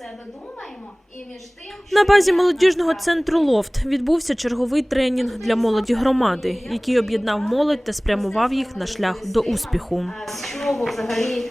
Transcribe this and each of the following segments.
себе думаємо, і між тим На базі молодіжного центру Лофт відбувся черговий тренінг для молоді громади, який об'єднав молодь та спрямував їх на шлях до успіху. З чого взагалі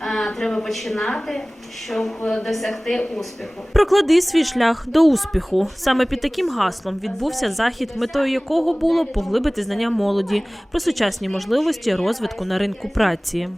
е, треба починати, щоб досягти успіху. Проклади свій шлях до успіху. Саме під таким гаслом відбувся захід, метою якого було поглибити знання молоді про сучасні можливості розвитку на ринку праці.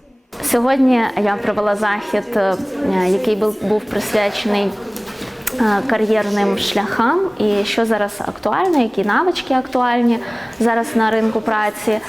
Сьогодні я провела захід, е, який був, присвячений е, кар'єрним шляхам і що зараз актуально, які навички актуальні зараз на ринку праці,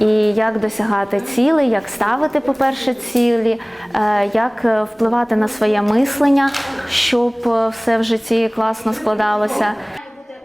і як досягати цілей, як ставити, по-перше, цілі, е, як впливати на своє мислення, щоб все в житті класно складалося.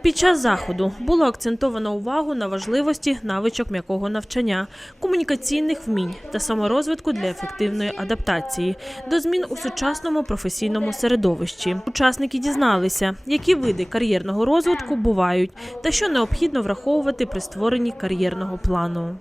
Під час заходу було акцентовано увагу на важливості навичок м'якого навчання, комунікаційних вмінь та саморозвитку для ефективної адаптації до змін у сучасному професійному середовищі. Учасники дізналися, які види кар'єрного розвитку бувають, та що необхідно враховувати при створенні кар'єрного плану.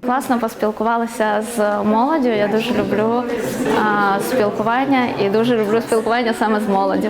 Класно поспілкувалася з молоддю. Я дуже люблю спілкування і дуже люблю спілкування саме з молоддю.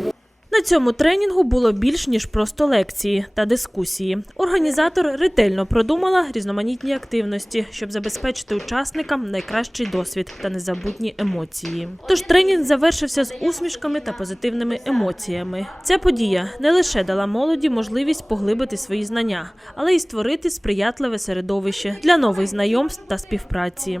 На цьому тренінгу було більш ніж просто лекції та дискусії. Організатор ретельно продумала різноманітні активності, щоб забезпечити учасникам найкращий досвід та незабутні емоції. Тож тренінг завершився з усмішками та позитивними емоціями. Ця подія не лише дала молоді можливість поглибити свої знання, але й створити сприятливе середовище для нових знайомств та співпраці.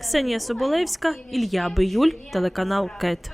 Ксенія Соболевська, Ілля Биюль, телеканал КЕТ.